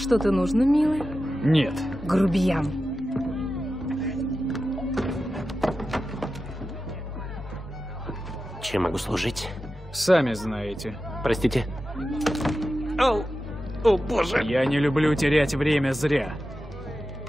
Что-то нужно, милый? Нет. Грубиян. Чем могу служить? Сами знаете. Простите. О, о боже. Я не люблю терять время зря.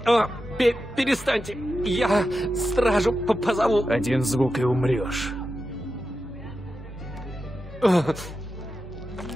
О, пе- перестаньте. Я стражу по- позову. Один звук и умрешь. О,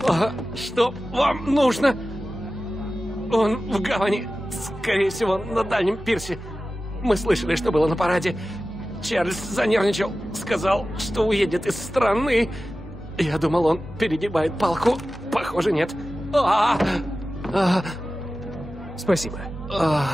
о, что вам нужно? Он в гавани. Скорее всего, на дальнем пирсе. Мы слышали, что было на параде. Чарльз занервничал. Сказал, что уедет из страны. Я думал, он перегибает палку. Похоже, нет. А, а, Спасибо. а.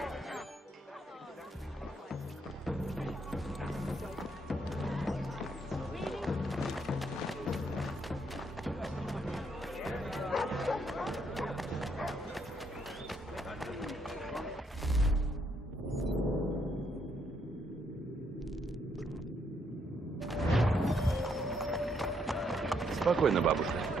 Спокойно, бабушка.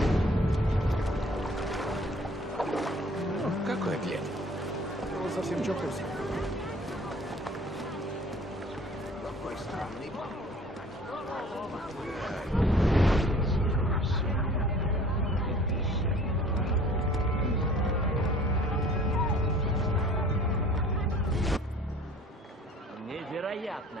Невероятно!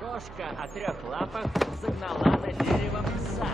Кошка о трех лапах загнала на дерево пса.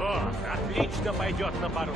О, отлично пойдет на пару.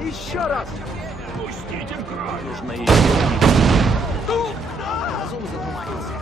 Еще раз! Пустите кровь. Нужно ее Разум затуманился.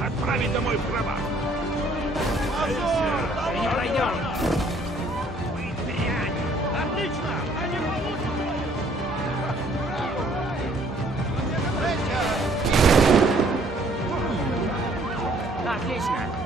Отправить домой в гроба. Отлично!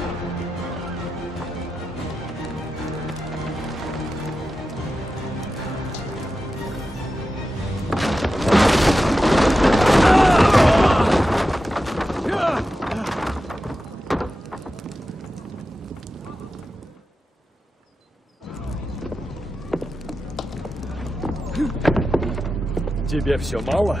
Тебе все мало?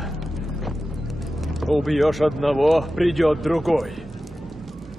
Убьешь одного, придет другой.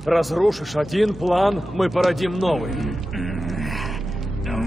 Разрушишь один план, мы породим новый.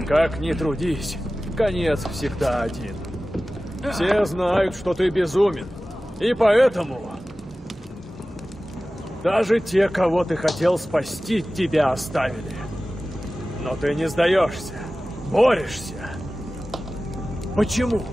Как ни трудись, конец всегда один. Все знают, что ты безумен. И поэтому... Даже те, кого ты хотел спасти, тебя оставили. Но ты не сдаешься. Борешься. Почему?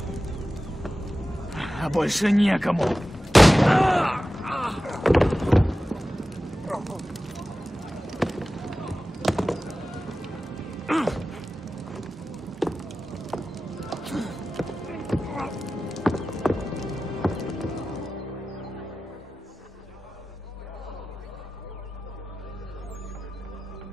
А больше некому.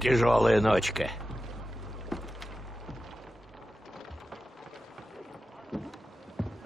Тяжелая ночка.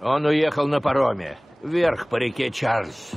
Он уехал на пароме. Вверх по реке Чарльз.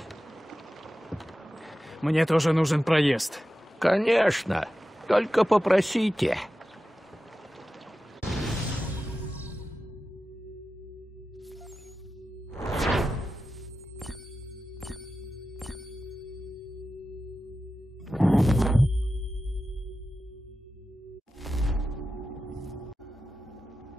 Мне тоже нужен проезд. Конечно. Только попросите.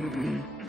mm-hmm.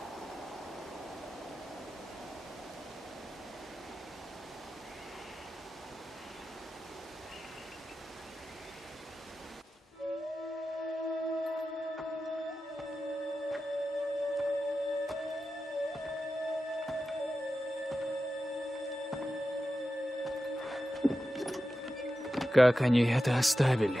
Как они это оставили?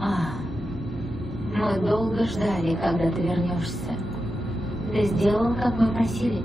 А, мы долго ждали, когда ты вернешься. Ты сделал, как мы просили,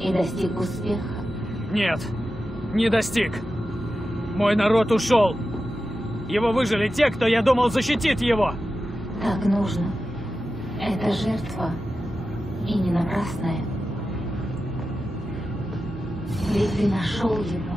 и достиг успеха. Нет, не достиг. Мой народ ушел. Его выжили те, кто, я думал, защитит его. Так нужно. Это жертва, и не напрасная. Ведь ты нашел его.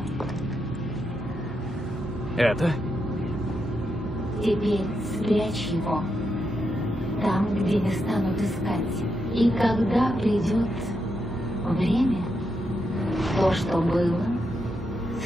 Это? Теперь спрячь его. Там, где не станут искать. И когда придет время, то, что было,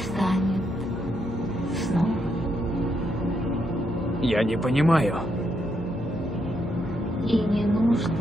станет Я не понимаю. И не нужно.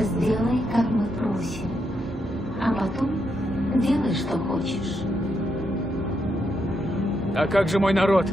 Сделай, как мы просим. А потом делай, что хочешь. А как же мой народ?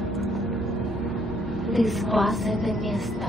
Ты спас это место,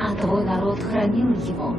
а твой народ хранил его.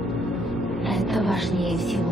Это важнее всего.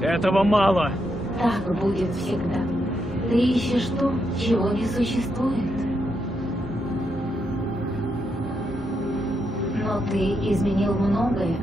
Этого мало. Так будет всегда. Ты ищешь то, чего не существует. Ты изменил многое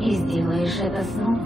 и сделаешь это снова.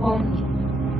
Помни,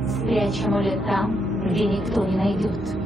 спрячь амулет там, где никто не найдет.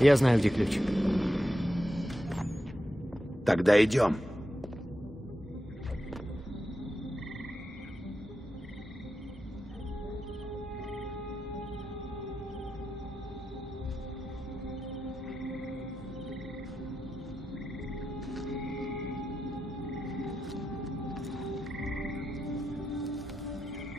Я знаю, где ключ. Тогда идем.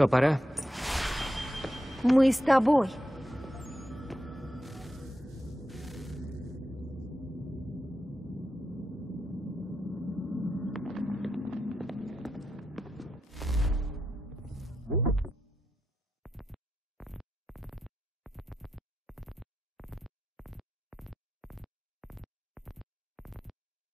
Что, пора? Мы с тобой.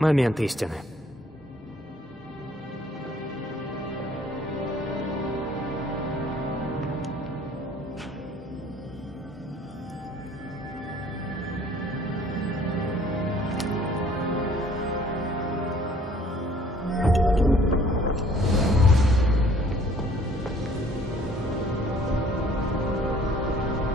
Момент истины.